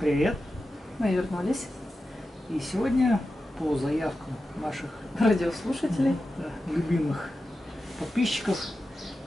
Привет! Мы вернулись. И сегодня по заявкам наших радиослушателей, да, любимых подписчиков,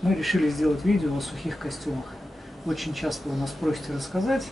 мы решили сделать видео о сухих костюмах. Очень часто вы нас просите рассказать,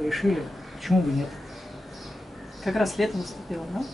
решили, почему бы нет. Как раз лето наступило, да?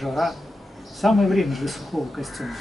Жара. Самое время для сухого костюма.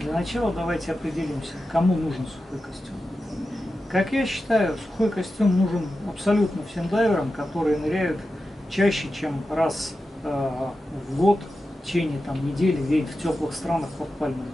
Для начала давайте определимся, кому нужен сухой костюм. Как я считаю, сухой костюм нужен абсолютно всем дайверам, которые ныряют чаще, чем раз э, в год в течение там, недели где-нибудь в теплых странах под пальмами.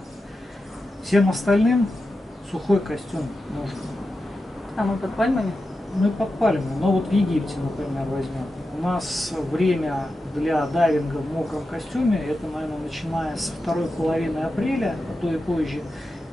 Всем остальным сухой костюм нужен. А мы под пальмами? Мы под пальмами, но вот в Египте, например, возьмем. У нас время для дайвинга в мокром костюме, это, наверное, начиная с второй половины апреля, а то и позже,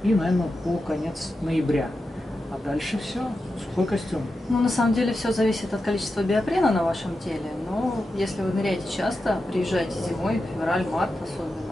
и, наверное, по конец ноября. А дальше все, сухой костюм. Ну, на самом деле, все зависит от количества биопрена на вашем теле. Но если вы ныряете часто, приезжайте зимой, февраль, март особенно,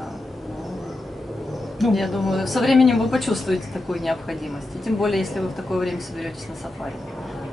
ну, я думаю, со временем вы почувствуете такую необходимость. И тем более, если вы в такое время соберетесь на сафари.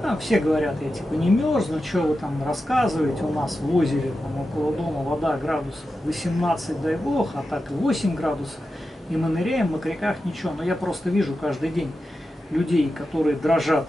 Да, все говорят, я типа не мерзну, что вы там рассказываете, у нас в озере там около дома вода градусов 18, дай бог, а так и 8 градусов, и мы ныряем, на криках ничего, но я просто вижу каждый день людей, которые дрожат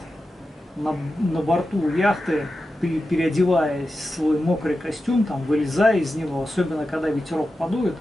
на, на борту яхты, переодеваясь в свой мокрый костюм, там, вылезая из него, особенно когда ветерок подует,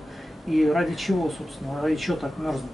и ради чего, собственно, ради чего так мерзнуть?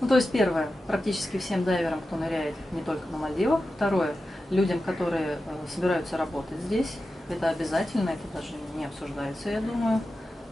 Ну, то есть, первое, практически всем дайверам, кто ныряет не только на Мальдивах. Второе, людям, которые э, собираются работать здесь, это обязательно, это даже не обсуждается, я думаю.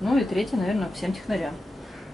Ну и третье, наверное, всем технарям.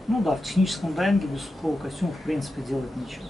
Ну да, в техническом дайвинге без сухого костюма, в принципе, делать нечего.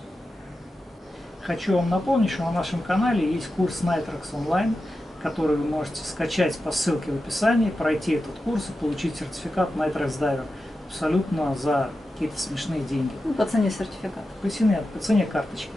Хочу вам напомнить, что на нашем канале есть курс Nitrox Online, который вы можете скачать по ссылке в описании, пройти этот курс и получить сертификат Nitrox Diver абсолютно за какие-то смешные деньги. Ну, по цене сертификата. По цене, по цене карточки.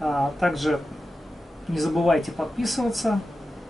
А, также не забывайте подписываться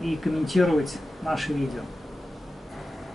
и комментировать наши видео.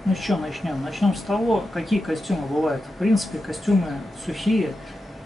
Ну что, начнем? Начнем с того, какие костюмы бывают. В принципе, костюмы сухие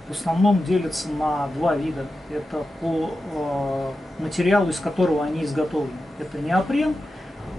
в основном делятся на два вида. Это по э, материалу, из которого они изготовлены. Это неопрен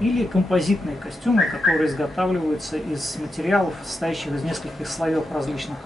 или композитные костюмы, которые изготавливаются из материалов, состоящих из нескольких слоев различных.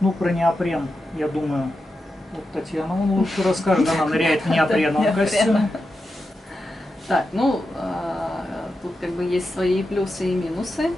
Ну, про неопрен, я думаю, вот Татьяна он лучше расскажет, она ныряет в неопреновом костюме. Так, ну, а, тут как бы есть свои плюсы и минусы.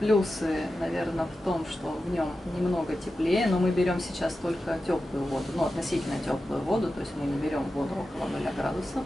Плюсы, наверное, в том, что в нем немного теплее, но мы берем сейчас только теплую воду, ну, относительно теплую воду, то есть мы не берем воду около 0 градусов.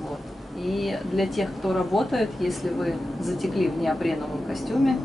Вот. И для тех, кто работает, если вы затекли в неопреновом костюме,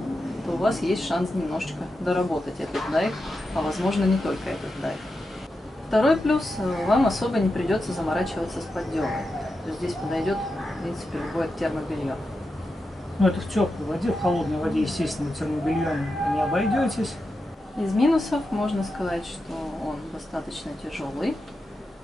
то у вас есть шанс немножечко доработать этот дайв, а возможно не только этот дайв. Второй плюс, вам особо не придется заморачиваться с есть здесь подойдет, в принципе, любое термобелье. Ну, это в теплой воде, в холодной воде, естественно, термобельем не обойдетесь. Из минусов можно сказать, что он достаточно тяжелый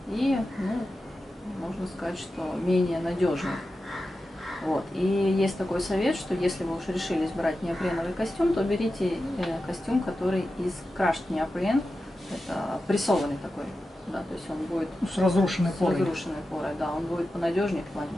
и, ну, можно сказать, что менее надежный. Вот. И есть такой совет, что если вы уж решились брать неопреновый костюм, то берите э, костюм, который из крашт неопрен, это прессованный такой, да, то есть он будет с разрушенной порой. С разрушенной порой, да, он будет понадежнее в плане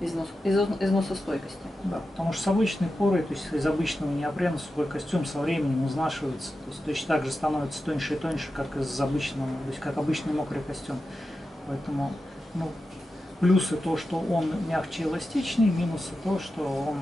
износ, из, износостойкости. Да, потому что с обычной порой, то есть из обычного неопрена сухой костюм со временем изнашивается, то есть точно так же становится тоньше и тоньше, как из обычного, то есть как обычный мокрый костюм. Поэтому, ну, плюсы то, что он мягче и эластичнее, минусы то, что он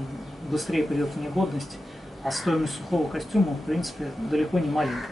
быстрее придет в негодность, а стоимость сухого костюма, в принципе, далеко не маленькая.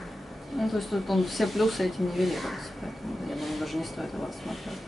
Ну, то есть тут он все плюсы этим нивелируются, поэтому, я думаю, даже не стоит его рассматривать.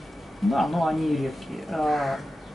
Да, но они редкие.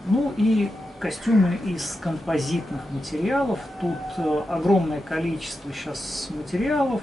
Ну и костюмы из композитных материалов. Тут э, огромное количество сейчас материалов.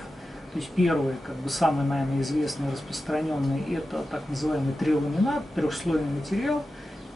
То есть первый, как бы самый, наверное, известный, распространенный, это так называемый триламинат, трехслойный материал,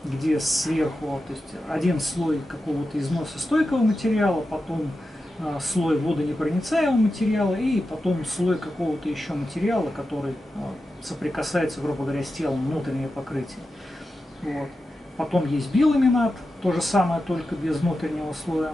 где сверху, то есть один слой какого-то износостойкого материала, потом э, слой водонепроницаемого материала и потом слой какого-то еще материала, который э, соприкасается, грубо говоря, с телом, внутреннее покрытие. Вот. Потом есть биламинат, то же самое, только без внутреннего слоя.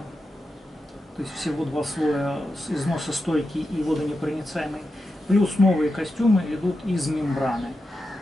То есть всего два слоя износостойкий и водонепроницаемый. Плюс новые костюмы идут из мембраны.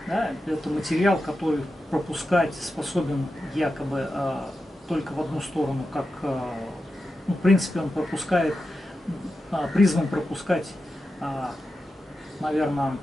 Да? Это материал, который пропускать способен якобы э, только в одну сторону, как, э, ну, в принципе, он пропускает, э, призван пропускать, э, наверное,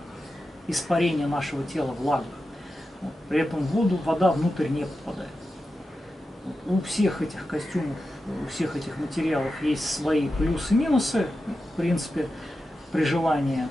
испарение нашего тела, влагу. При этом воду вода внутрь не попадает. У всех этих костюмов, у всех этих материалов есть свои плюсы и минусы. В принципе, при желании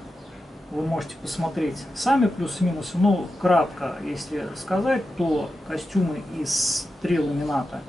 вы можете посмотреть сами плюсы-минусы. Но кратко, если сказать, то костюмы из треламината,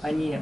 они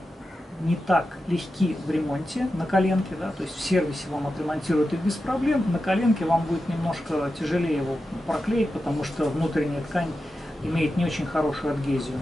не так легки в ремонте на коленке, да, то есть в сервисе вам отремонтируют их без проблем, на коленке вам будет немножко тяжелее его проклеить, потому что внутренняя ткань имеет не очень хорошую адгезию.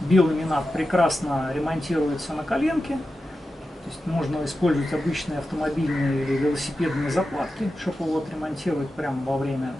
Биоламинат прекрасно ремонтируется на коленке, то есть можно использовать обычные автомобильные или велосипедные заплатки, чтобы его отремонтировать прямо во время,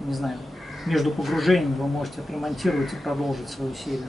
не знаю, между погружением вы можете отремонтировать и продолжить свою серию.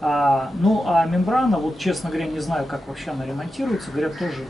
А, ну, а мембрана, вот честно говоря, не знаю, как вообще она ремонтируется. Говорят, тоже,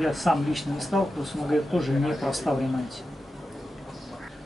я сам лично не сталкивался, но говорят, тоже не проста в ремонте.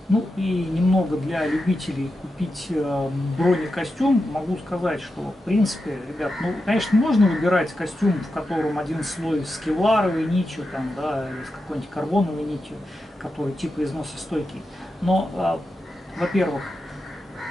Ну и немного для любителей купить э, бронекостюм, могу сказать, что в принципе, ребят, ну, конечно, можно выбирать костюм, в котором один слой с кевларовой нитью, там, да, или с какой-нибудь карбоновой нитью, который типа износостойкий. Но, э, во-первых,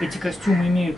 эти костюмы имеют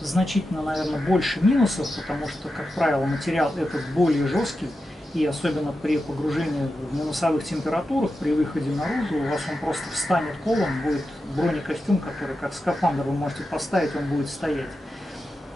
значительно, наверное, больше минусов, потому что, как правило, материал этот более жесткий, и особенно при погружении в минусовых температурах, при выходе наружу, у вас он просто встанет колом, будет бронекостюм, который как скафандр вы можете поставить, он будет стоять.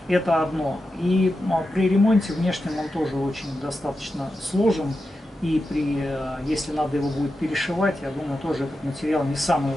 Это одно. И а, при ремонте внешнем он тоже очень достаточно сложен. И при, э, если надо его будет перешивать, я думаю, тоже этот материал не самый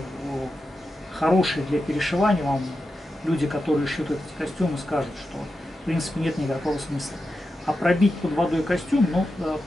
хороший для перешивания. Вам люди, которые шьют эти костюмы, скажут, что в принципе нет никакого смысла. А пробить под водой костюм, ну, э,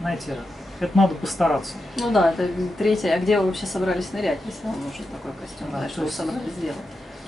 знаете, это надо постараться. Ну да, это третье. А где вы вообще собрались нырять, если вам нужен такой костюм? Да, Да, что вы собрались делать?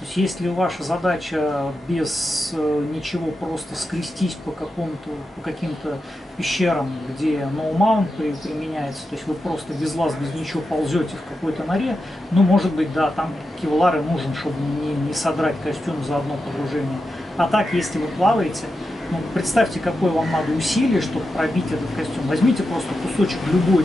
То есть если ваша задача без э, ничего просто скрестись по какому-то, по каким-то пещерам, где no mount при- применяется, то есть вы просто без лаз, без ничего ползете в какой-то норе, ну может быть да, там кевлар и нужен, чтобы не, не содрать костюм за одно погружение. А так, если вы плаваете, ну, представьте, какое вам надо усилие, чтобы пробить этот костюм. Возьмите просто кусочек любой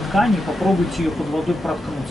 ткани, попробуйте ее под водой проткнуть.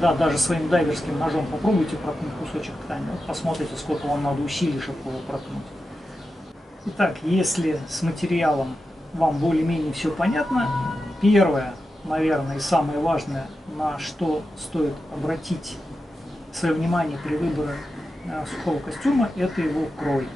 Да, даже своим дайверским ножом попробуйте проткнуть кусочек ткани. Посмотрите, сколько вам надо усилий, чтобы его проткнуть. Итак, если с материалом вам более-менее все понятно, первое, наверное, и самое важное, на что стоит обратить свое внимание при выборе э, сухого костюма, это его крой.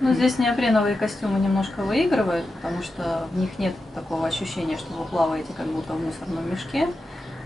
Ну, здесь неопреновые костюмы немножко выигрывают, потому что в них нет такого ощущения, что вы плаваете как будто в мусорном мешке.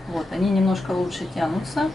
Вот, они немножко лучше тянутся.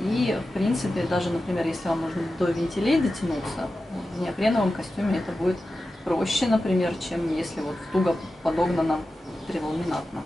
И, в принципе, даже, например, если вам нужно до вентилей дотянуться, вот, в неопреновом костюме это будет проще, например, чем если вот туго подогнанном треламинатном.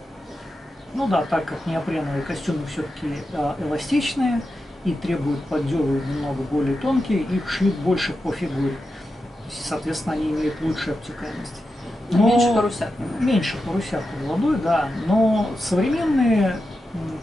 Ну да, так как неопреновые костюмы все-таки эластичные и требуют поддевы немного более тонкие, их шьют больше по фигуре. Соответственно, они имеют лучшую обтекаемость. А Меньше парусят. Меньше парусят под водой, да. Но современные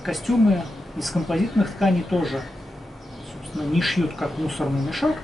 костюмы из композитных тканей тоже, собственно, не шьют как мусорный мешок.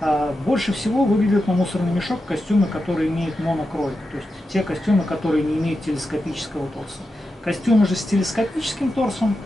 А больше всего выглядят на мусорный мешок костюмы, которые имеют монокрой, то есть те костюмы, которые не имеют телескопического торса. Костюмы же с телескопическим торсом,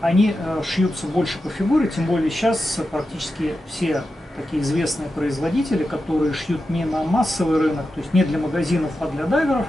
они э, шьются больше по фигуре, тем более сейчас практически все такие известные производители, которые шьют не на массовый рынок, то есть не для магазинов, а для дайверов,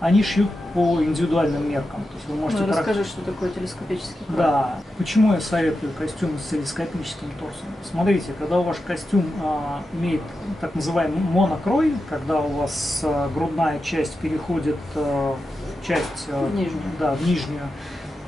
они шьют по индивидуальным меркам. То есть вы можете Ну, расскажи, что такое телескопический крой. да. Почему я советую костюм с телескопическим торсом? Смотрите, когда ваш костюм а, имеет так называемый монокрой, когда у вас а, грудная часть переходит а, в часть а, В нижнюю. да, в нижнюю,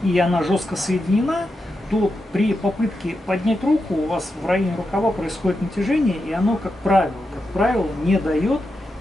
и она жестко соединена, то при попытке поднять руку у вас в районе рукава происходит натяжение, и оно, как правило, как правило, не дает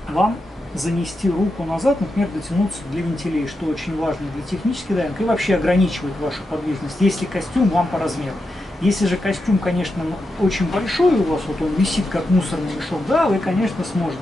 вам занести руку назад, например, дотянуться для вентилей, что очень важно для технических дайвинг, и вообще ограничивает вашу подвижность, если костюм вам по размеру. Если же костюм, конечно, очень большой у вас, вот он висит как мусорный мешок, да, вы, конечно, сможете.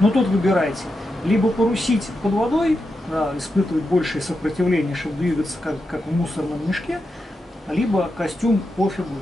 Но тут выбирайте. Либо порусить под водой, да, испытывать большее сопротивление, чтобы двигаться как, как в мусорном мешке, либо костюм по фигуре.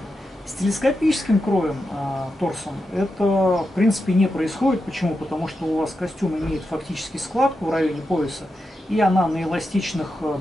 С телескопическим кроем, э, торсом, это в принципе не происходит. Почему? Потому что у вас костюм имеет фактически складку в районе пояса, и она на эластичных э,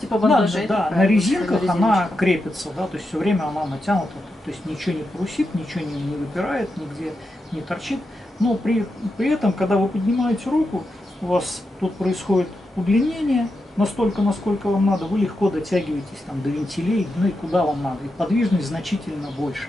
Типа бандажей. да, такая, на резинках на она крепится, да, то есть все время она натянута, то есть ничего не парусит, ничего не, не выпирает, нигде не торчит. Но при, при этом, когда вы поднимаете руку, у вас тут происходит удлинение настолько, насколько вам надо, вы легко дотягиваетесь там до вентилей, ну и куда вам надо, и подвижность значительно больше.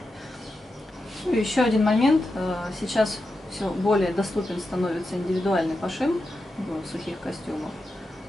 Ну, еще один момент. Э, Сейчас все более доступен становится индивидуальный пошив в сухих костюмах.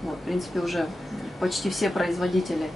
Вот, в принципе, уже почти все производители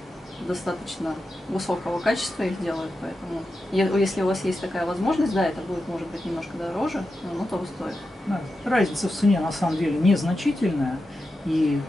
достаточно высокого качества их делают, поэтому если у вас есть такая возможность, да, это будет, может быть, немножко дороже, но оно того стоит. Да, разница в цене на самом деле незначительная, и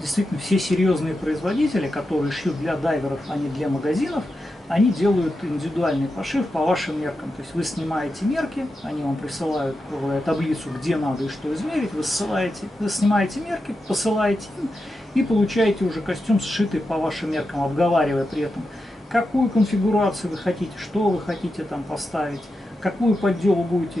действительно все серьезные производители, которые шьют для дайверов, а не для магазинов, они делают индивидуальный пошив по вашим меркам. То есть вы снимаете мерки, они вам присылают таблицу, где надо и что измерить, вы, ссылаете, вы снимаете мерки, посылаете им и получаете уже костюм, сшитый по вашим меркам, обговаривая при этом, какую конфигурацию вы хотите, что вы хотите там поставить, какую подделу будете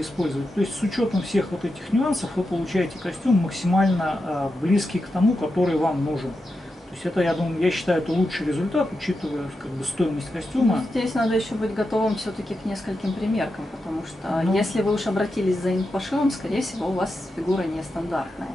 использовать. То есть с учетом всех вот этих нюансов вы получаете костюм максимально э, близкий к тому, который вам нужен. То есть это, я думаю, я считаю, это лучший результат, учитывая как бы, стоимость костюма. Ну, Здесь надо еще быть готовым все-таки к нескольким примеркам, потому что Ну. если вы уж обратились за пошивом, скорее всего, у вас фигура нестандартная.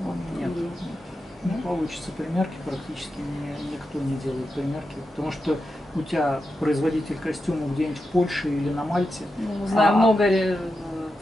Вот, Нет. и- Не получится примерки, практически ни- никто не делает примерки, потому что у тебя производитель костюма где-нибудь в Польше или на Мальте, Ну, знаю А- много э,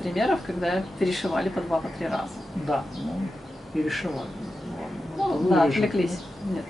примеров, когда перешивали по два, по три раза. да, ну, перешивали. Ну, Ладно, да, вырежем. отвлеклись. Нет.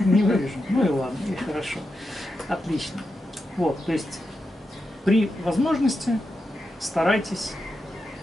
Не вырежем. Ну и ладно, и хорошо. Отлично. Вот, то есть при возможности старайтесь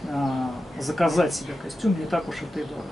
а, заказать себе костюм, не так уж это и дорого.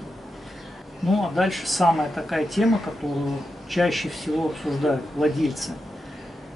Ну а дальше самая такая тема, которую чаще всего обсуждают владельцы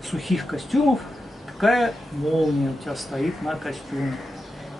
сухих костюмов, какая молния у тебя стоит на костюме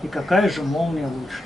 и какая же молния лучше.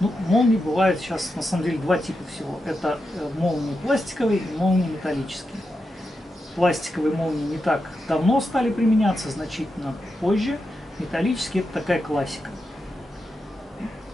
Ну, молнии бывает сейчас на самом деле два типа всего. Это э, молнии пластиковые и молнии металлические. Пластиковые молнии не так давно стали применяться, значительно позже. Металлические это такая классика.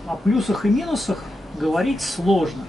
О плюсах и минусах говорить сложно.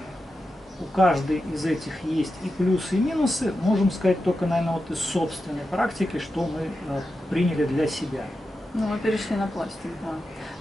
У каждой из этих есть и плюсы, и минусы. Можем сказать только, наверное, вот из собственной практики, что мы э, приняли для себя. Ну, мы перешли на пластик, да.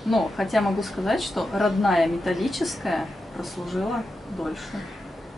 Но, хотя могу сказать, что родная металлическая прослужила дольше,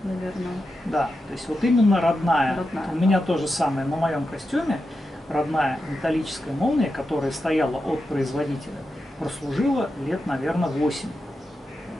наверное. Да, то есть вот именно родная. Родная, У да. меня то же самое на моем костюме. Родная металлическая молния, которая стояла от производителя, прослужила лет, наверное, 8.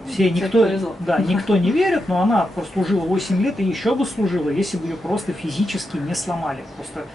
Все никто, да, никто не верит, но она прослужила 8 лет и еще бы служила, если бы ее просто физически не сломали. Просто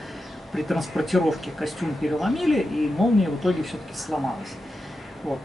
при транспортировке костюм переломили, и молния в итоге все-таки сломалась. Вот.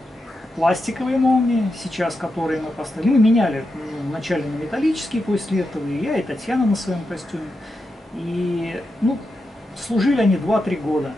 Пластиковые молнии, сейчас которые мы поставили, мы меняли вначале на металлические после этого, и я, и Татьяна на своем костюме. И, ну, служили они 2-3 года.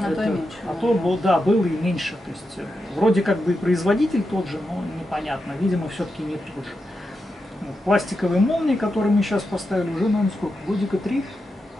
А то и меньше, А то, был- да, было и меньше. То есть, э, вроде как бы и производитель тот же, но непонятно. Видимо, все-таки не тот же. Вот, Пластиковые молнии, которые мы сейчас поставили, уже, наверное, сколько? Годика три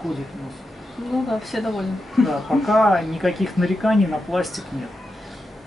ходит у нас. Ну да, все довольны. Да, пока никаких нареканий на пластик нет.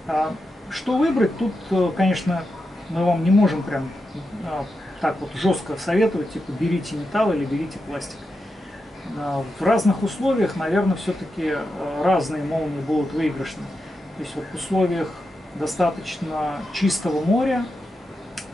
А что выбрать? Тут, э, конечно, мы вам не можем прям а, так вот жестко советовать, типа берите металл или берите пластик. А, В разных условиях, наверное, все-таки разные молнии будут выигрышны. То есть вот в условиях достаточно чистого моря,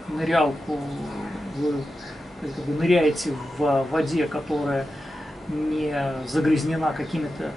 нырялку вы как бы ныряете в воде, которая не загрязнена какими-то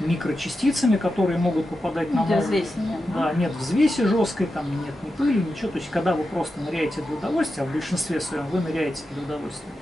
микрочастицами, которые могут попадать на взвеси нет. Да, нет взвеси жесткой, там нет ни пыли, ничего. То есть, когда вы просто ныряете для удовольствия, а в большинстве своем вы ныряете для удовольствия.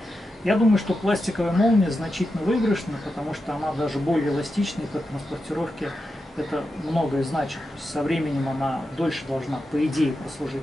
Я думаю, что пластиковая молния значительно выигрышна, потому что она даже более эластична и по транспортировке это многое значит. То есть со временем она дольше должна, по идее, прослужить.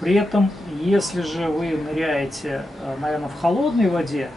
При этом, если же вы ныряете, э, наверное, в холодной воде,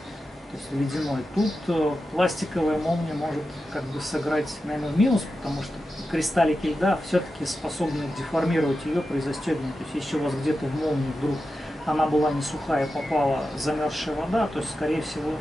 то есть ледяной, тут э, пластиковая молния может как бы сыграть, наверное, в минус, потому что кристаллики льда все-таки способны деформировать ее при застегивании. То есть если у вас где-то в молнии вдруг она была не сухая, попала замерзшая вода, то есть, скорее всего,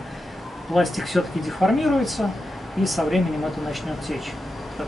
пластик все-таки деформируется, и со временем это начнет течь. так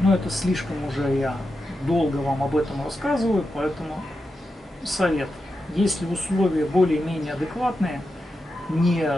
ну это слишком уже я долго вам об этом рассказываю, поэтому совет. Если условия более-менее адекватные, не,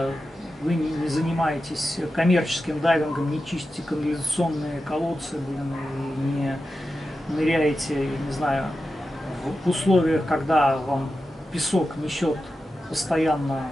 вы не, не занимаетесь коммерческим дайвингом, не чистите канализационные колодцы, блин, и не ныряете, не знаю, в условиях, когда вам песок несет постоянно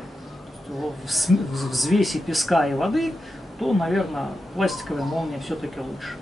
в взвесе песка и воды, то, наверное, пластиковая молния все-таки лучше.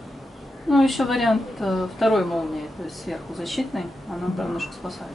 Ну, еще вариант э, второй молнии, то есть сверху защитной, она Да. немножко спасает.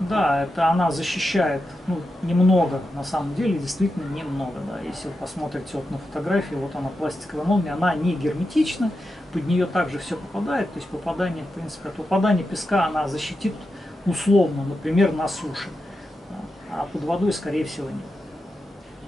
Да, это она защищает, ну, немного, на самом деле, действительно немного, да. Если вы посмотрите вот на фотографии, вот она пластиковая молния, она не герметична, под нее также все попадает, то есть попадание, в принципе, от попадания песка она защитит условно, например, на суше, а под водой, скорее всего, нет.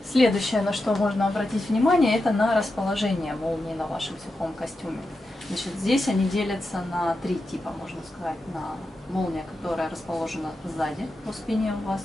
Следующее, на что можно обратить внимание, это на расположение молнии на вашем сухом костюме. Значит, здесь они делятся на три типа, можно сказать. На молния, которая расположена сзади по спине у вас.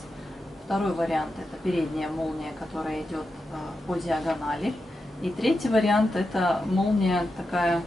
Второй вариант – это передняя молния, которая идет э, по диагонали. И третий вариант – это молния такая,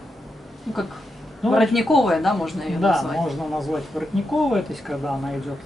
ну как Ну, воротниковая, да, можно ее да, назвать. можно назвать воротниковая, то есть когда она идет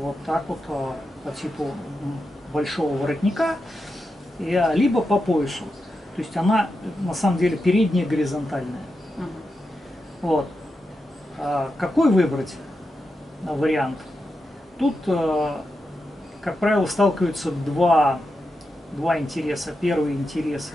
вот так вот а, по типу большого воротника, а, либо по поясу. То есть она на самом деле передняя горизонтальная. Мгм. Вот. А, Какой выбрать вариант? Тут, как правило, сталкиваются два, два интереса. Первый интерес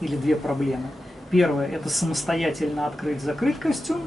или две проблемы. Первое – это самостоятельно открыть-закрыть костюм.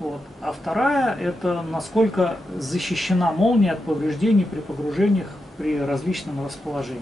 Вот. А вторая – это насколько защищена молния от повреждений при погружениях при различном расположении.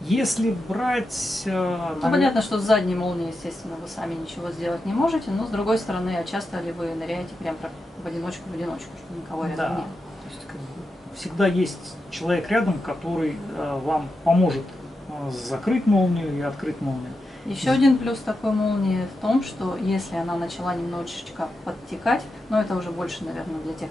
Если брать... э, Ну, понятно, что с задней молнией, естественно, вы сами ничего сделать не можете, но с другой стороны, а часто ли вы ныряете прям в одиночку в одиночку, что никого рядом Да. нет? То есть, как бы, всегда есть человек рядом, который э, вам поможет э, закрыть молнию и открыть молнию. Еще один плюс такой молнии в том, что если она начала немножечко подтекать, но это уже больше, наверное, для тех,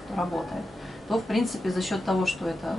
кто работает, то, в принципе, за счет того, что это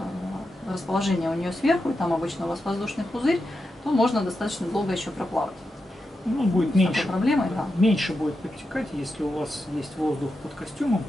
э, расположение у нее сверху, и там обычно у вас воздушный пузырь, то можно достаточно долго еще проплавать. Ну, будет меньше. проблемой, да. Меньше будет подтекать, если у вас есть воздух под костюмом,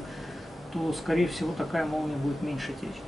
то, скорее всего, такая молния будет меньше течь.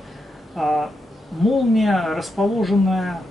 А молния, расположенная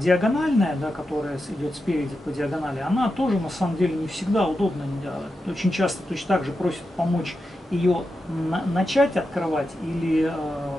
диагональная, да, которая идет спереди по диагонали, она тоже на самом деле не всегда удобно. Да. Очень часто точно так же просят помочь ее на- начать открывать или э,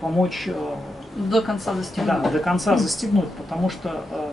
помочь э, До конца застегнуть. да, до конца застегнуть, потому что э,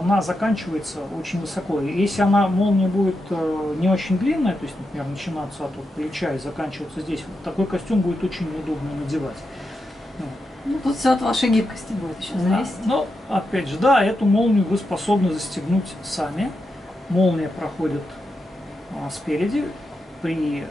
она заканчивается очень высоко. И если она молния будет э, не очень длинная, то есть, например, начинаться от вот плеча и заканчиваться здесь, вот такой костюм будет очень неудобно надевать. Ну, тут все от вашей гибкости будет еще Да. зависеть. Но, опять же, да, эту молнию вы способны застегнуть сами. Молния проходит а, спереди. При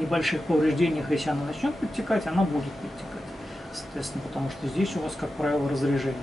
небольших повреждениях, если она начнет подтекать, она будет подтекать. Соответственно, потому что здесь у вас, как правило, разрежение.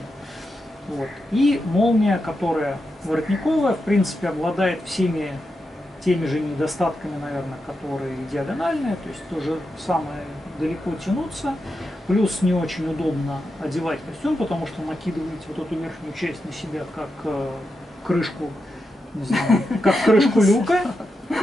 Вот. И молния, которая воротниковая, в принципе, обладает всеми теми же недостатками, наверное, которые диагональные, то есть тоже самое далеко тянуться, плюс не очень удобно одевать костюм, потому что накидываете вот эту верхнюю часть на себя как э, крышку, не знаю, как крышку люка,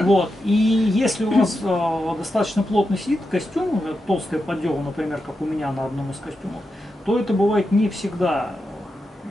вот, и если у вас э, достаточно плотно сидит костюм, толстая поддева, например, как у меня на одном из костюмов, то это бывает не всегда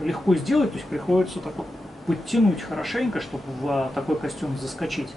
легко сделать, то есть приходится так вот подтянуть хорошенько, чтобы в а, такой костюм заскочить,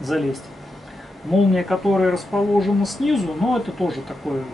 залезть. Молния, которая расположена снизу, но это тоже такое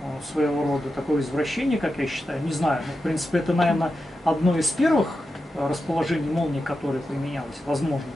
а, своего рода такое извращение, как я считаю. Не знаю, но в принципе это, наверное, одно из первых а, расположений молнии, которое применялось, возможно.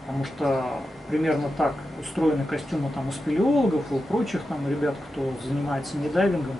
Потому что примерно так устроены костюмы там у спелеологов и у прочих там ребят, кто занимается недайвингом.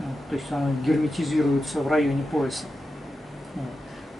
Ну, То есть она герметизируется в районе пояса.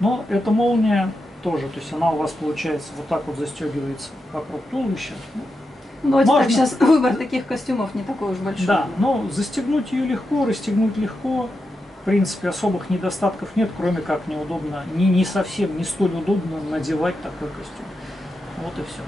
Но эта молния тоже, то есть она у вас получается вот так вот застегивается вокруг туловища. Ну, давайте так, Можно. сейчас выбор таких костюмов не такой уж большой. Да, но застегнуть ее легко, расстегнуть легко. В принципе, особых недостатков нет, кроме как неудобно, не, не совсем, не столь удобно надевать такой костюм. Вот и все.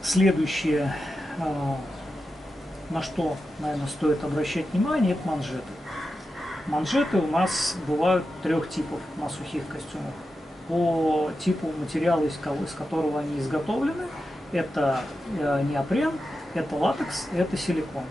Следующее, а, на что, наверное, стоит обращать внимание, это манжеты. Манжеты у нас бывают трех типов на сухих костюмах. по типу материала, из, кого, из которого они изготовлены. Это э, неопрен, это латекс, это силикон.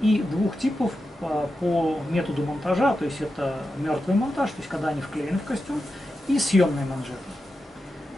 И двух типов э, по методу монтажа, то есть это мертвый монтаж, то есть когда они вклеены в костюм, и съемные манжеты.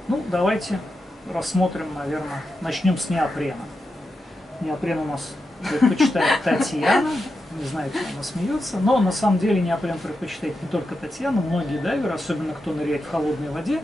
Ну, давайте рассмотрим, наверное, начнем с неопрена. Неопрен у нас предпочитает Татьяна, не знаю, почему она смеется, но на самом деле неопрен предпочитает не только Татьяна, многие дайверы, особенно кто ныряет в холодной воде,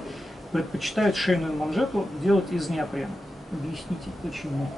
предпочитают шейную манжету делать из неопрена. Объясните, почему?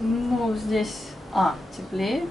Ну, здесь, а, теплее,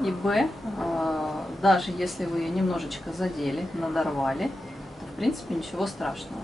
и б, э, даже если вы ее немножечко задели, надорвали, то, в принципе, ничего страшного.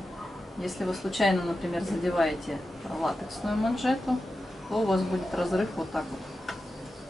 Если вы случайно, например, задеваете латексную манжету, то у вас будет разрыв вот так вот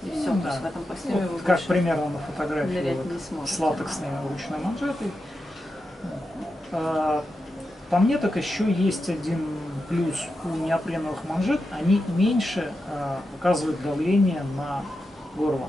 и все, Ну то есть в этом костюме Вот вы как примерно на фотографии вот не сможете. с латексной ручной манжетой. А, По мне так еще есть один плюс у неопреновых манжет. Они меньше а, оказывают давление на горло.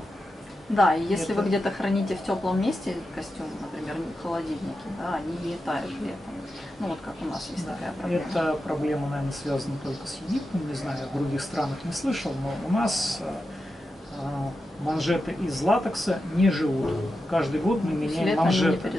Да, и если Это- вы где-то храните в теплом месте костюм, например, в холодильнике, да, они не тают летом. Ну вот как у нас есть Да, такая проблема. Эта проблема, наверное, связана только с Египтом. Не знаю, в других странах не слышал, но у нас а, манжеты из латекса не живут. Каждый год мы меняем летом манжеты.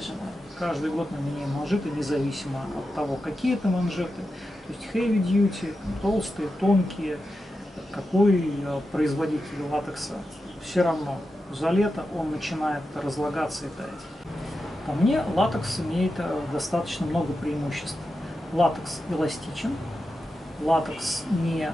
Каждый год мы меняем манжеты, независимо от того, какие это манжеты. То есть heavy duty, толстые, тонкие, какой э, производитель латекса. Все равно за лето он начинает разлагаться и таять. По мне, латекс имеет э, достаточно много преимуществ. Латекс эластичен, латекс не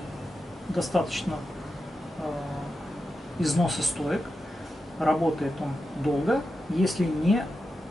достаточно э, износостоек, работает он долго, если не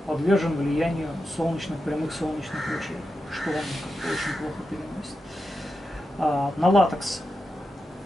подвержен влиянию солнечных, прямых солнечных лучей, что он очень плохо переносит. А, на латекс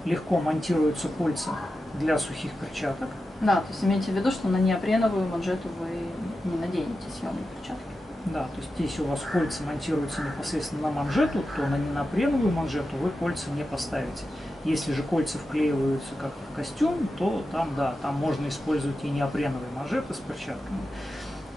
легко монтируются кольца для сухих перчаток. Да, то есть имейте в виду, что на неопреновую манжету вы не наденете съемные перчатки. Да, то есть если у вас кольца монтируются непосредственно на манжету, то на ненапреновую манжету вы кольца не поставите. Если же кольца вклеиваются как в костюм, то там, да, там можно использовать и неопреновые манжеты с перчатками,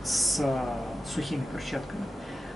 с а, сухими перчатками.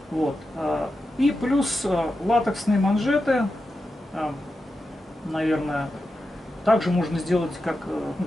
Вот. а, И плюс а, латексные манжеты, наверное, также можно сделать как э, ну,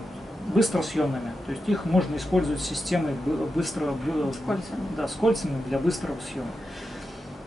быстро съемными. То есть их можно использовать системой бы- быстро бы- С кольцами. да, с кольцами для быстрого съема.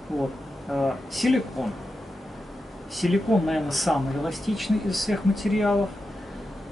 Вот. Э, Силикон. Силикон, наверное, самый эластичный из всех материалов.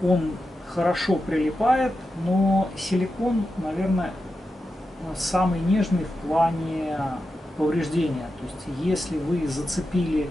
Он хорошо прилипает, но силикон, наверное, самый нежный в плане повреждения. То есть, если вы зацепили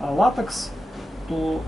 а, латекс, то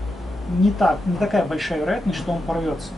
не, так, не такая большая вероятность, что он порвется.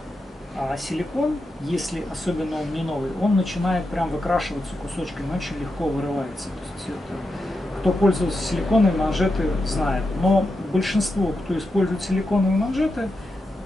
А силикон, если особенно он не новый, он начинает прям выкрашиваться кусочками, очень легко вырывается. То есть это, кто пользовался силиконовыми манжеты, знает. Но большинство, кто использует силиконовые манжеты,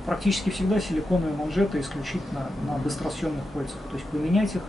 практически всегда силиконовые манжеты исключительно на быстросъемных кольцах. То есть поменять их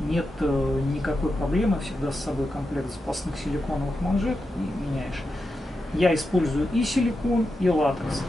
нет э, никакой проблемы, всегда с собой комплект запасных силиконовых манжет и меняешь. Я использую и силикон, и латекс.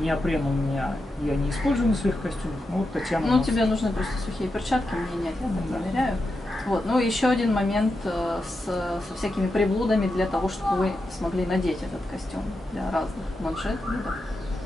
Неопрен у меня я не использую на своих костюмах, но вот Татьяна... Ну, нас- тебе нужны просто сухие перчатки, мне нет, я так Да. ныряю. Вот. Ну, еще один момент э, с, со всякими приблудами для того, чтобы вы смогли надеть этот костюм для разных манжет. видов.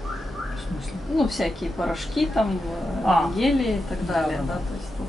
В смысле? Ну, всякие порошки там, э, А. гели и так Да, далее. да, Да, то есть тут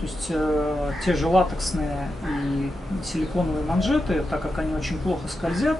То есть э, те же латексные и силиконовые манжеты, так как они очень плохо скользят,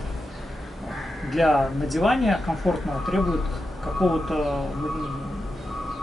для надевания комфортного требуют какого-то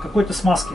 какой-то смазки.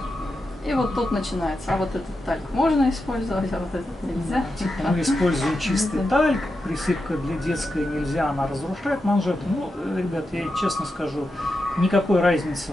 И вот тут начинается. А вот этот тальк можно использовать, а вот этот нельзя. Мы используем чистый тальк, присыпка для детской нельзя, она разрушает манжеты. Ну, ребят, я честно скажу, никакой разницы.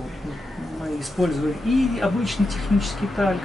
Мы используем и обычный технический тальк,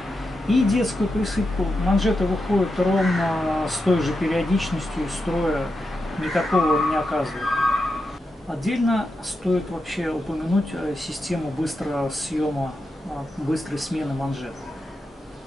и детскую присыпку. Манжеты выходят ровно с той же периодичностью из строя, никакого не оказывает. Отдельно стоит вообще упомянуть э, систему быстрого съема, быстрой смены манжет.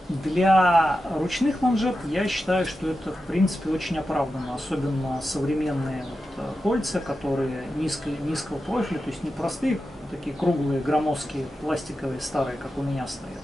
Для ручных манжет я считаю, что это в принципе очень оправданно, особенно современные вот, э, кольца, которые низко, низкого профиля, то есть не простые, такие круглые, громоздкие, пластиковые, старые, как у меня стоят.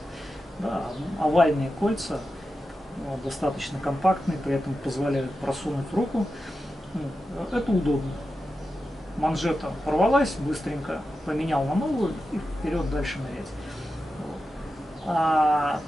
Да, овальные кольца, достаточно компактные, при этом позволяют просунуть руку. Это удобно. Манжета порвалась, быстренько поменял на новую и вперед дальше нырять. А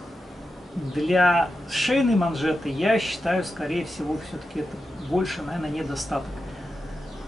для шейной манжеты я считаю, скорее всего, все-таки это больше, наверное, недостаток.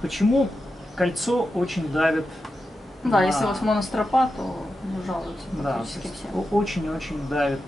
Почему кольцо очень давит Да, на- если у вас моностропа, то ну, жалуются да, очень-очень давит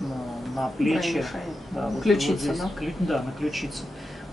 ну, на плечи. шеи. Да, вот- Ключица, вот здесь, да? клю- да, на ключицу.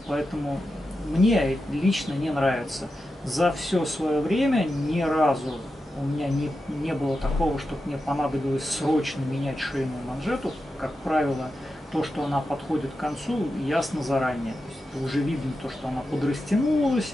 Поэтому мне лично не нравится. За все свое время ни разу у меня не, не было такого, чтобы мне понадобилось срочно менять шейную манжету. Как правило, то, что она подходит к концу, ясно заранее. То есть уже видно то, что она подрастянулась,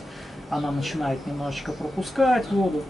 она начинает немножечко пропускать воду.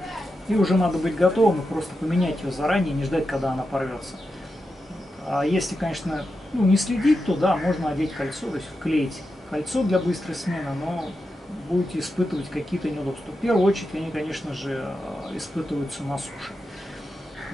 И уже надо быть готовым и просто поменять ее заранее, не ждать, когда она порвется. А если, конечно, ну, не следить, то да, можно одеть кольцо, то есть вклеить кольцо для быстрой смены, но будете испытывать какие-то неудобства. В первую очередь они, конечно же, э, испытываются на суше.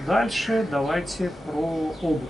Дальше давайте про обувь.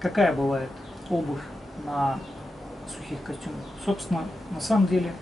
Какая бывает обувь на сухих костюмах? Собственно, на самом деле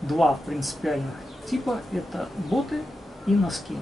два принципиальных типа – это боты и носки.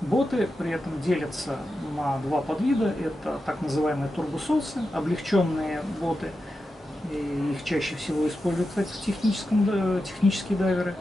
Боты при этом делятся на два подвида. Это так называемые турбосолсы, облегченные боты. И их чаще всего используют, кстати, в техническом, технические дайверы.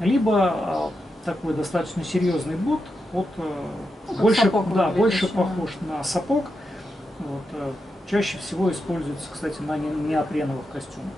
Либо а, такой достаточно серьезный бот, от, э, Ну, больше, сапог да, больше похож на сапог. Вот, э, чаще всего используется, кстати, на не- неопреновых костюмах.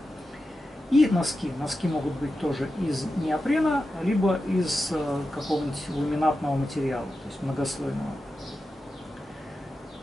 И носки. Носки могут быть тоже из неопрена, либо из э, какого-нибудь ламинатного материала, то есть многослойного.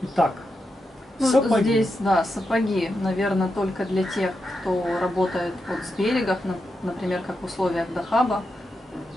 Итак, Ну, сапоги. Здесь, да, сапоги, наверное, только для тех, кто работает вот с берегов, на- например, как в условиях Дахаба,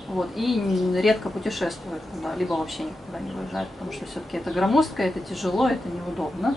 вот, и редко путешествует туда, либо вообще никуда не выезжает, потому что все-таки это громоздко, это тяжело, это неудобно.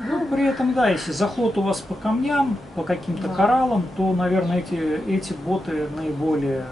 Ну, при этом, да, если заход у вас по камням, по каким-то Да. кораллам, то, наверное, эти, эти боты наиболее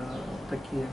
такие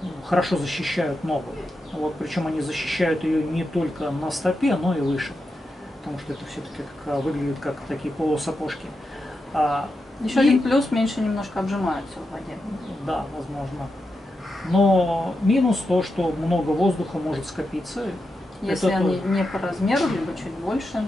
ну, хорошо защищают ногу. Вот, причем они защищают ее не только на стопе, но и выше. Потому что это все-таки как, а, выглядит как такие полусапожки. А, Еще И- один плюс, меньше немножко обжимаются в воде. да, возможно. Но минус то, что много воздуха может скопиться. Если Это они тоже. не по размеру, либо чуть больше,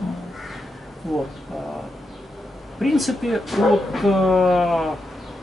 Вот. а, В принципе, от э,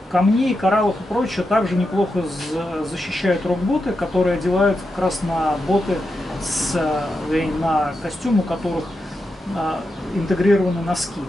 камней, кораллов и прочего также неплохо за- защищают рок-боты, которые одевают как раз на боты, с, э, на костюм, у которых а, интегрированы носки.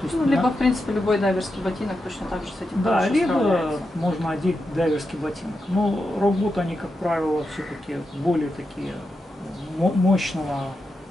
То есть ну, на- либо, в принципе, любой дайверский ботинок точно так же с этим да, либо можно одеть дайверский ботинок. Но рок-боты, они, как правило, все-таки более такие мо- мощного,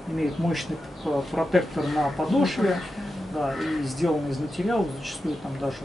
имеют мощный протектор на подошве. Да, и сделаны из материалов, зачастую там даже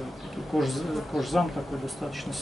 кожзам такой достаточно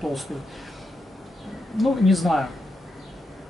толстый. Ну, не знаю,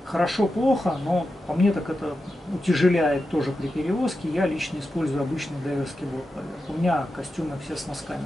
хорошо, плохо, но по мне так это утяжеляет тоже при перевозке. Я лично использую обычный дайверский бот поверх. У меня костюмы все с носками.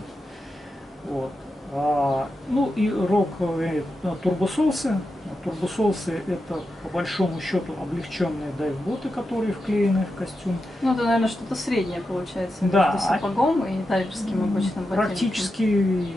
Вот. А, ну и рок э, турбосолсы. Турбосолсы это по большому счету облегченные дайв-боты, которые вклеены в костюм. Ну, это, наверное, что-то среднее получается Да, между а- сапогом и дайверским обычным ботинком. Практически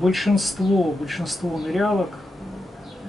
большинство, большинство нырялок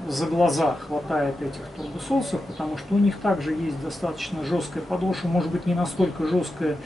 за глаза хватает этих турбосолсов, потому что у них также есть достаточно жесткая подошва, может быть не настолько жесткая,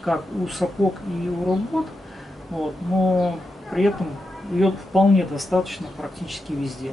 как у сапог и у рокбот, вот, но при этом ее вполне достаточно практически везде.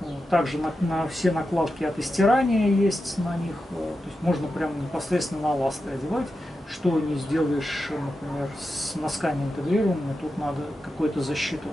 Вот, Также на, на все накладки от истирания есть на них, э, то есть можно прямо непосредственно на ласты одевать, что не сделаешь, например, с носками интегрированными, тут надо какую-то защиту,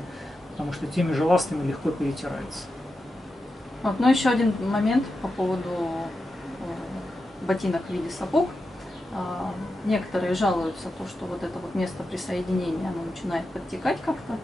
потому что теми же ластами легко перетирается. Вот, но еще один момент по поводу э, ботинок в виде сапог. А, Некоторые жалуются то, что вот это вот место присоединения, оно начинает подтекать как-то.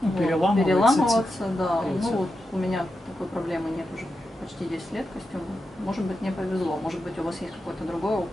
Ну, Вот, переламывается, переламываться, да. типа, Ну вот у меня такой проблемы нет уже почти 10 лет костюма. Может быть, мне повезло, может быть, у вас есть какой-то другой опыт.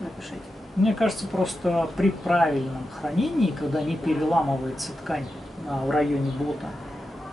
Напишите. Мне кажется, просто при правильном хранении, когда не переламывается ткань а, в районе бота,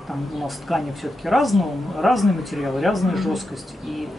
там у нас ткани все-таки разного, разные материалы, разная Мгм. жесткость, и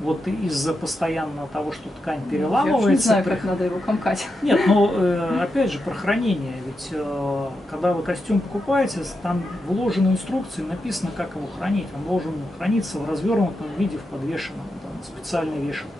вот из-за постоянного того, что ткань Я переламывается. не знаю, при- как надо его комкать. Нет, ну э, опять же про хранение. Ведь э, когда вы костюм покупаете, там вложены инструкции, написано, как его хранить. Он должен храниться в развернутом виде, в подвешенном, там, специальной вешалке.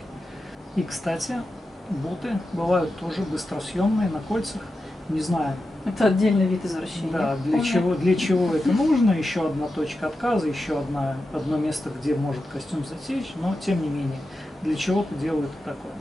И, кстати, боты бывают тоже быстросъемные на кольцах. Не знаю, Это отдельный вид извращения. да, для чего, для чего это нужно, еще одна точка отказа, еще одна, одно место, где может костюм затечь, но тем не менее, для чего-то делают такое.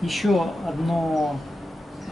Еще одно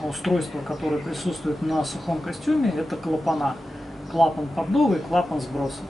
устройство, которое присутствует на сухом костюме, это клапана. Клапан поддува и клапан сброса.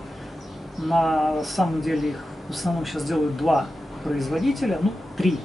На самом деле их в основном сейчас делают два производителя, ну три.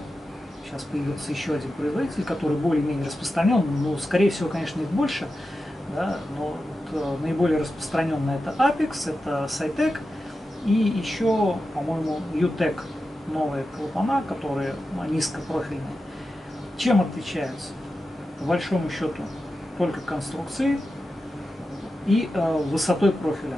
Сейчас появился еще один производитель, который более-менее распространен. Ну, скорее всего, конечно, их больше. Да, но вот, э, наиболее распространенная это Apex, это Cytec и еще, по-моему, UTEC новые клапана, которые а, низкопрофильные. Чем отличаются? По большому счету только конструкцией и э, высотой профиля.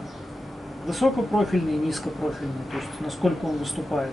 Высокопрофильный и низкопрофильный, то есть насколько он выступает.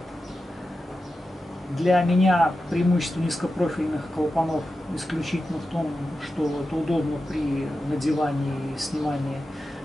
Для меня преимущество низкопрофильных клапанов исключительно в том, что это удобно при надевании и снимании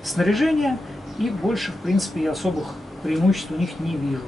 снаряжения, и больше, в принципе, я особых преимуществ у них не вижу.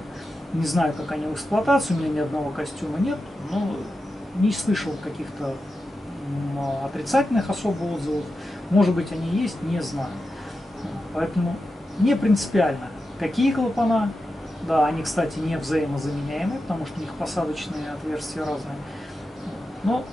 Не знаю, как они в эксплуатации, у меня ни одного костюма нет, но не слышал каких-то отрицательных особо отзывов. Может быть, они есть, не знаю. Поэтому не принципиально, какие клапана. Да, они, кстати, не взаимозаменяемы, потому что у них посадочные отверстия разные. Но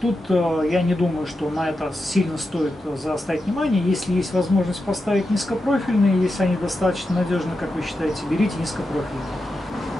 тут э, я не думаю, что на это сильно стоит э, заострять внимание. Если есть возможность поставить низкопрофильные, если они достаточно надежны, как вы считаете, берите низкопрофильные.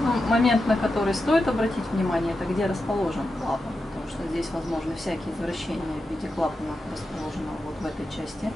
Ну, момент, на который стоит обратить внимание, это где расположен клапан, потому что здесь возможны всякие извращения в виде клапана, расположенного вот в этой части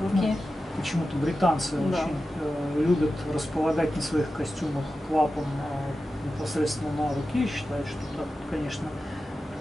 руки. Почему-то британцы Да. очень э, любят располагать на своих костюмах клапан э, непосредственно на руке. Считают, что так, конечно,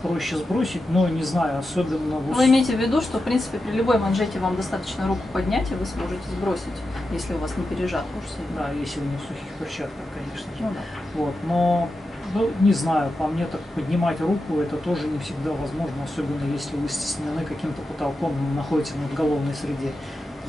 проще сбросить, но не знаю, особенно в ус- Вы имеете в виду, что в принципе при любой манжете вам достаточно руку поднять, и вы сможете сбросить, если у вас не пережат уж сильно. Да, если вы не в сухих перчатках, конечно же. Ну да. Вот, но ну, не знаю, по мне так поднимать руку это тоже не всегда возможно, особенно если вы стеснены каким-то потолком, находитесь в надголовной среде.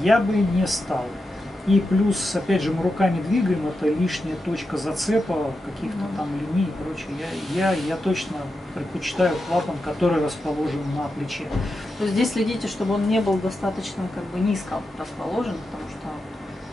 Я бы не стал. И плюс, опять же, мы руками двигаем, это лишняя точка зацепа, каких-то Мгм. там линий и прочее. Я, я, я точно предпочитаю клапан, который расположен на плече. То есть здесь следите, чтобы он не был достаточно как бы низко расположен, потому что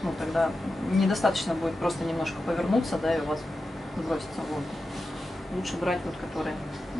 ну, тогда недостаточно будет просто немножко повернуться, да, и у вас сбросится в воздух. Лучше брать вот которые,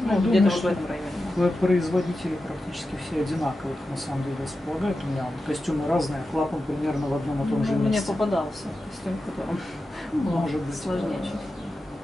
Ну, ну, где-то вот в этом районе. Производители практически все одинаковых на самом деле располагают. У меня вот костюмы разные, а клапан примерно в одном и том же Ну, мне месте. попадался костюм, в котором Может быть. сложнее да.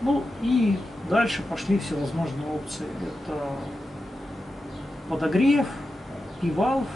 Ну и дальше пошли всевозможные опции. Это подогрев, пивалв.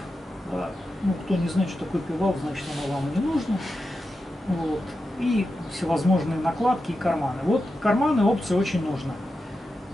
Да. Ну, кто не знает, что такое пивалв, значит оно вам и не нужно. Вот. И всевозможные накладки и карманы. Вот карманы опция очень нужна.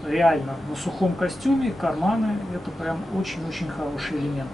Реально, на сухом костюме карманы это прям очень-очень хороший элемент.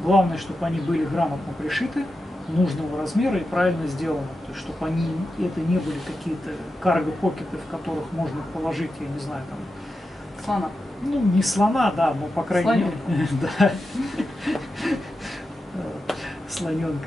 Главное, чтобы они были грамотно пришиты, нужного размера и правильно сделаны. То есть, чтобы они это не были какие-то карго-покеты, в которых можно положить, я не знаю, там, Слона. ну, не слона, да, но по крайней Слонёнка. мере, да, слоненка.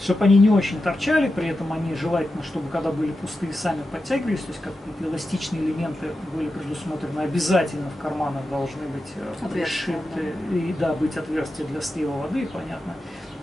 Чтобы они не очень торчали, при этом они желательно, чтобы когда были пустые, сами подтягивались, то есть как какие-то эластичные элементы были предусмотрены. Обязательно в карманах должны быть э, пришиты, и, да, быть отверстия для слива воды, понятно.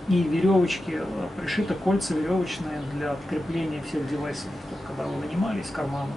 И веревочки, э, пришиты кольца веревочные для открепления всех девайсов. То Когда вы вынимали из кармана,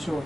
все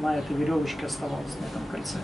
на этой веревочке оставалось, на этом кольце.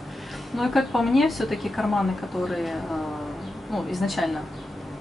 Ну и как по мне, все-таки карманы, которые э, ну, изначально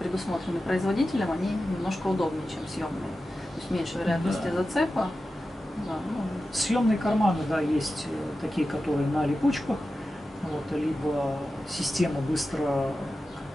предусмотрены производителем, они немножко удобнее, чем съемные. То есть меньше вероятности Да. зацепа. Да, ну, Съемные карманы, да, есть э, такие, которые на липучках, вот, либо система быстро,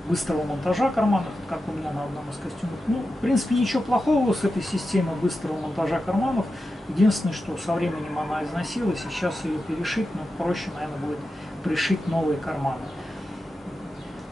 быстрого монтажа карманов, как у меня на одном из костюмов. Ну, в принципе, ничего плохого с этой системой быстрого монтажа карманов. Единственное, что со временем она износилась, и сейчас ее перешить, но проще, наверное, будет пришить новые карманы.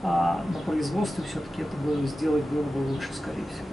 А на производстве все-таки это было сделать было бы лучше, скорее всего.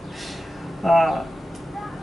А,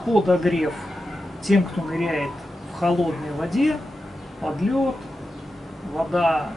подогрев тем, кто ныряет в холодной воде, под лед, вода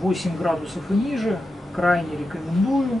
8 градусов и ниже, крайне рекомендую.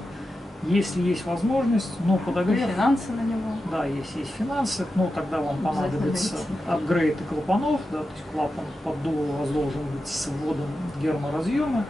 Если есть возможность, но И подогрев, финансы на него. да, если есть финансы, но тогда вам понадобится апгрейд и клапанов, да, то есть клапан под дуло у вас должен быть с вводом герморазъема.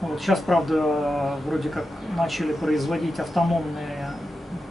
Вот, сейчас, правда, вроде как начали производить автономные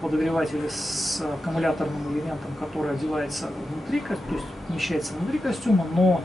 подогреватели с аккумуляторным элементом, который одевается внутри, то есть помещается внутри костюма, но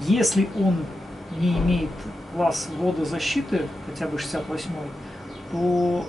если он не имеет класс водозащиты, хотя бы 68 то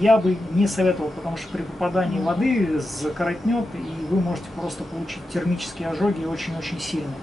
я бы не советовал, потому что при попадании воды закоротнет, и вы можете просто получить термические ожоги очень-очень сильные.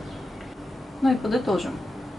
Ну и подытожим.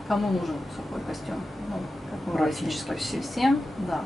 Кому нужен сухой костюм? Ну, как мы Практически все. всем. Да.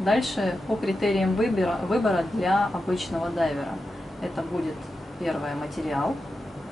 Дальше по критериям выбора, выбора для обычного дайвера. Это будет первое материал,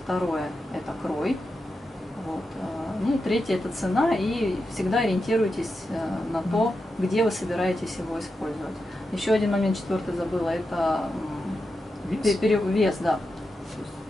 второе это крой, вот. э, Ну, третье это цена, и всегда ориентируйтесь э, на то, где вы собираетесь его использовать. Еще один момент, четвертый забыла, это Вес. пе- пере- вес, да,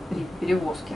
при перевозке.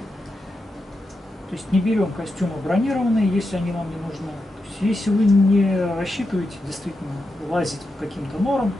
То есть не берем костюмы бронированные, если они вам не нужны. То есть если вы не рассчитываете действительно лазить по каким-то норам,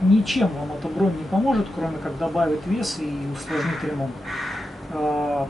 ничем вам эта бронь не поможет, кроме как добавит вес и усложнит ремонт. А,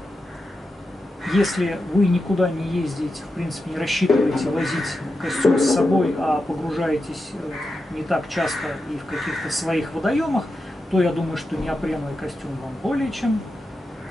Если вы никуда не ездите, в принципе, не рассчитываете возить костюм с собой, а погружаетесь э, не так часто и в каких-то своих водоемах, то я думаю, что неопреновый костюм вам более чем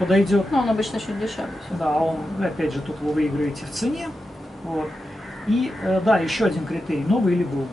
подойдет. Ну, он обычно чуть дешевле. всё. Да, он, опять же, тут вы выигрываете в цене. Вот. И э, да, еще один критерий, новый или был.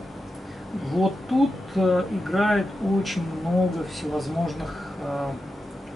Вот тут э, играет очень много всевозможных э,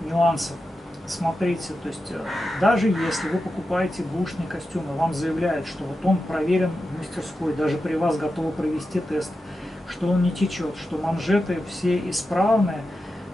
нюансов. Смотрите, то есть даже если вы покупаете бушный костюм, и вам заявляют, что вот он проверен в мастерской, даже при вас готовы провести тест, что он не течет, что манжеты все исправные,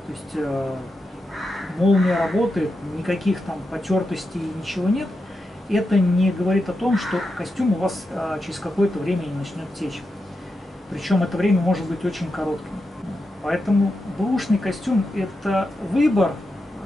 то есть молния работает, никаких там потертостей, ничего нет, это не говорит о том, что костюм у вас а, через какое-то время не начнет течь. Причем это время может быть очень коротким. Поэтому бэушный костюм – это выбор,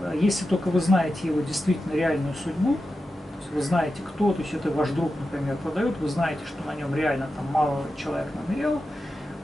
э, если только вы знаете его действительно реальную судьбу, то есть вы знаете кто, то есть это ваш друг, например, продает, вы знаете, что на нем реально там мало человек намерел,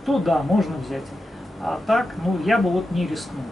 то да, можно взять. А так, ну, я бы вот не рискнул.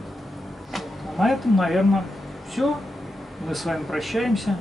На этом, наверное, все. Мы с вами прощаемся.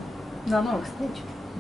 До новых встреч.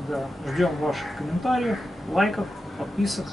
Да, ждем ваших комментариев, лайков, подписок.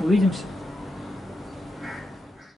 Увидимся.